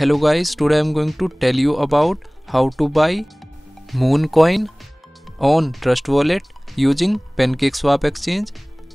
Hello guys, today I am going to tell you about how to buy mooncoin on Trust Wallet using PancakeSwap exchange.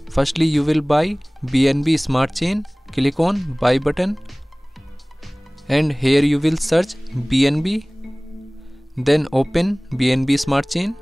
Firstly, you will buy BNB Smart Chain. Click on buy button and here you will search BNB. Then open BNB Smart Chain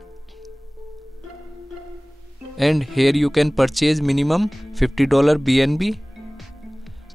and here you can purchase minimum $50 BNB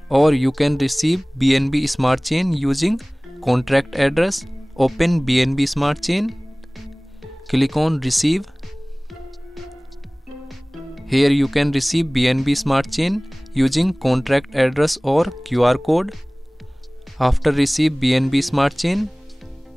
or you can receive BNB Smart Chain using contract address. Open BNB Smart Chain. Click on receive. Here you can receive BNB Smart Chain using contract address or QR code. After receive BNB Smart Chain,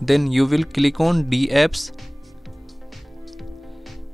then you will click on D apps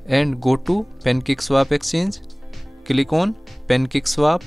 and go to PancakeSwap exchange. Click on PancakeSwap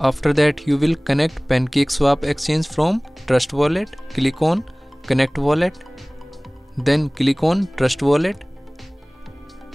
After that you will connect PancakeSwap exchange from Trust Wallet. Click on connect wallet. Then click on Trust Wallet.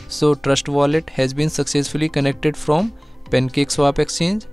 So Trust Wallet has been successfully connected from PancakeSwap exchange.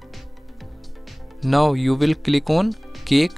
Now you will click on cake.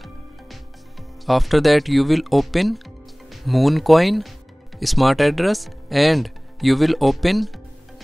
After that you will open Mooncoin smart address and you will open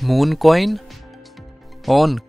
Mooncoin on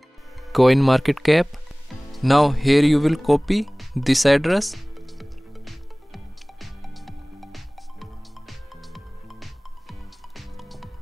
CoinMarketCap now here you will copy this address.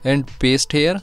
And paste here.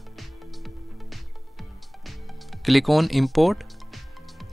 Click on import.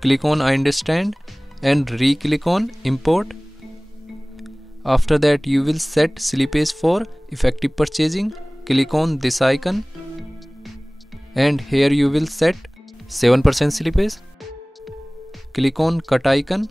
Click on I understand. And re-click on import. After that you will set slippage for effective purchasing. Click on this icon. And here you will set 7% slippage click on cut icon.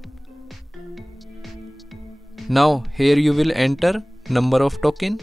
Now here you will enter number of token.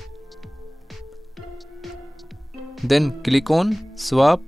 Then click on swap.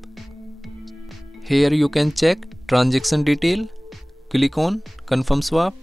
Here you can check transaction detail. Click on confirm swap.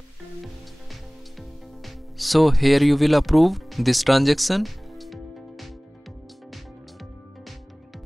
So here you will approve this transaction.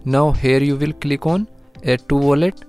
Now here you will click on add to wallet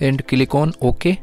and click on ok.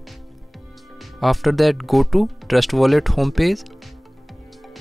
After that go to trust wallet homepage.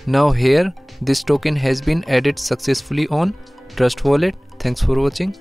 Now here this token has been added successfully on trust wallet. Thanks for watching